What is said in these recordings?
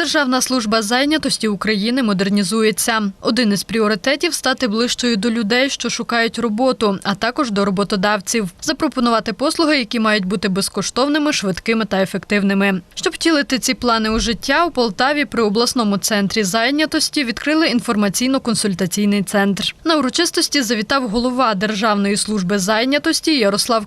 Державна служба зайнятості України модернізується. Один із пріоритетів стати ближчою до людей, що шукають роботу, а також до роботодавців, запропонувати послуги, які мають бути безкоштовними, швидкими та ефективними. Щоб втілити ці плани у життя, у Полтаві при обласному центрі зайнятості відкрили інформаційно-консультаційний центр. На урочистості завітав голова Державної служби зайнятості Ярослав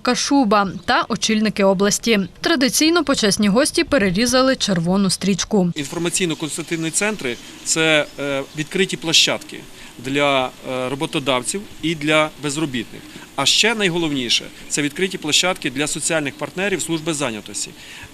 Кашуба та очільники області. Традиційно почесні гості перерізали червону стрічку. Інформаційно-консультативні центри це е, відкриті площадки для е, роботодавців і для безробітних. А ще найголовніше це відкриті площадки для соціальних партнерів служби зайнятості.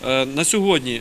Е, На сьогодні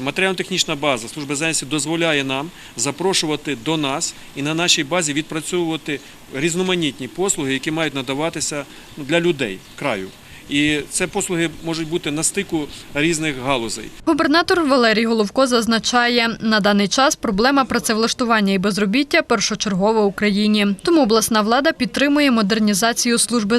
матеріально-технічна база служби зайнятості дозволяє нам запрошувати до нас і на нашій базі відпрацьовувати різноманітні послуги, які мають надаватися ну, для людей краю. І це послуги можуть бути на стику різних галузей. Губернатор Валерій Головко зазначає, на даний час проблема працевлаштування і безробіття першочергова в Україні. Тому обласна влада підтримує модернізацію служби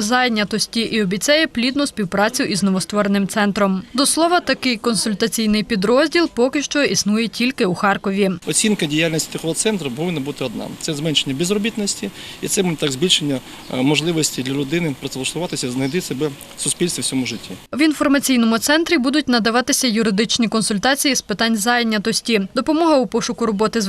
зайнятості і обіцяє плідну співпрацю із новоствореним центром. До слова, такий консультаційний підрозділ поки що існує тільки у Харкові. Оцінка діяльності такого центру повинна бути одна: це зменшення безробітності і це так збільшення е, можливості для людини працевлаштуватися, знайти себе в суспільстві в цьому житті. В інформаційному центрі будуть надаватися юридичні консультації з питань зайнятості, допомога у пошуку роботи з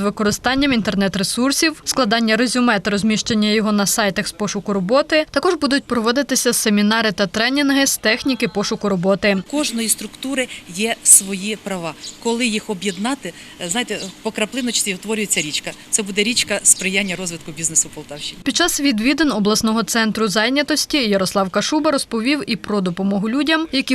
використанням інтернет-ресурсів, складання резюме та розміщення його на сайтах з пошуку роботи. Також будуть проводитися семінари та тренінги з техніки пошуку роботи. кожної структури є свої права. Коли їх об'єднати, е, знаєте, по краплиночці утворюється річка. Це буде річка сприяння розвитку бізнесу Полтавщини. Під час відвідин обласного центру зайнятості Ярослав Кашуба розповів і про допомогу людям, які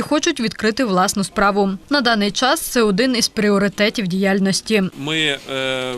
хочуть відкрити власну справу. На даний час це один із пріоритетів діяльності. Ми е,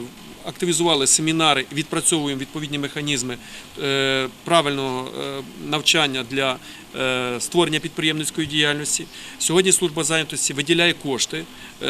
активізували семінари, відпрацьовуємо відповідні механізми е, правильного е, навчання для е, створення підприємницької діяльності. Сьогодні служба зайнятості виділяє кошти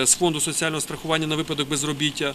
з фонду соціального страхування на випадок безробіття,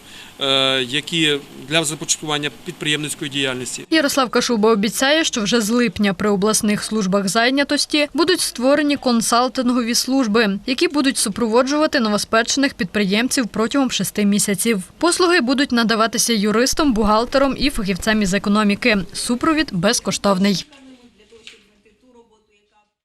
які для започаткування підприємницької діяльності. Ярослав Кашуба обіцяє, що вже з липня при обласних службах зайнятості будуть створені консалтингові служби, які будуть супроводжувати новоспечених підприємців протягом шести місяців. Послуги будуть надаватися юристом, бухгалтером і фахівцем із економіки. Супровід безкоштовний.